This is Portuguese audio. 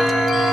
Música